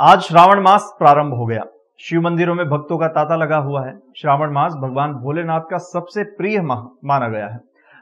आज श्रावण मास प्रारंभ हो गया। शिव मंदिरों में भक्तों का तांता लगा हुआ है। श्रावण मास भगवान भोलेनाथ का सबसे प्रिय माह माना गया है।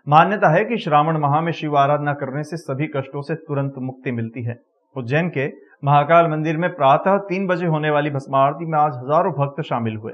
मान्यता है कि श्रावण माह में शिव आराधना करने से सभी कष्टों से तुरंत मुक्ति मिलती है। उज्जैन के महाकाल मंदिर में प्रातः तीन बजे होने वाली भस्मारती में आज हज़ारों भक्त शामिल हुए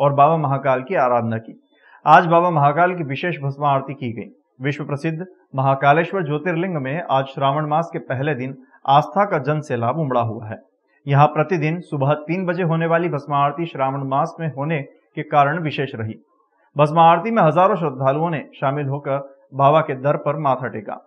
और बाबा महाकाल की आराधना की। आज बाबा महाकाल की विशेष भस्मा आरती की गई। विश्व प्रसिद्ध महाकालेश्वर ज्योतिर्लिंग में आज श्रावण मास के पहले दिन आस्था का जन सैलाब उमड़ा हुआ है। यहाँ प्रतिदिन सुबह तीन बजे होने वाली भस्मा आरती श्रावण मास में होने के कारण विशेष रही। भस्मा आरती में हज़ारों श्रद्धालुओं ने शामिल होकर बाबा के दर पर माथा टेका।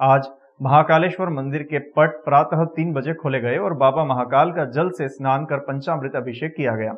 आज महाकालेश्वर मंदिर के पट प्रातः तीन बजे खोले गए और बाबा महाकाल का जल से स्नान कर पंचामृत अभिषेक किया गया।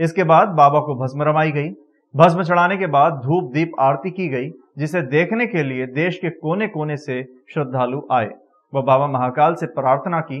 इसके बाद बाबा को भस्म रमाई गई। भस्म चढ़ाने के बाद धूप दीप आरती की गई, जिसे देखने के लिए देश के कोने कोने से श्रद्धालु आए। वह बाबा महाकाल से प्रार्थना की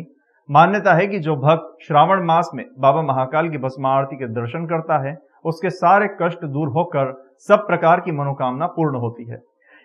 मान्यता है कि जो भक्त श्रावण मास में बाबा महाकाल की भस्मा आरती के दर्शन करता है, उसके सारे कष्ट दूर होकर सब प्रकार की मनोकामना पूर्ण होती है।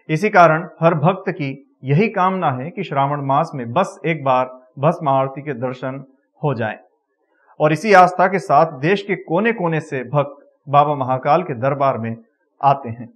इसी कारण हर भक्त की यही कामना है कि श्रावण मास में बस एक बार भस्म आरती के दर्शन हो जाए। और इसी आस्था के साथ देश के कोने कोने से भक्त बाबा महाकाल के दरबार में आते हैं।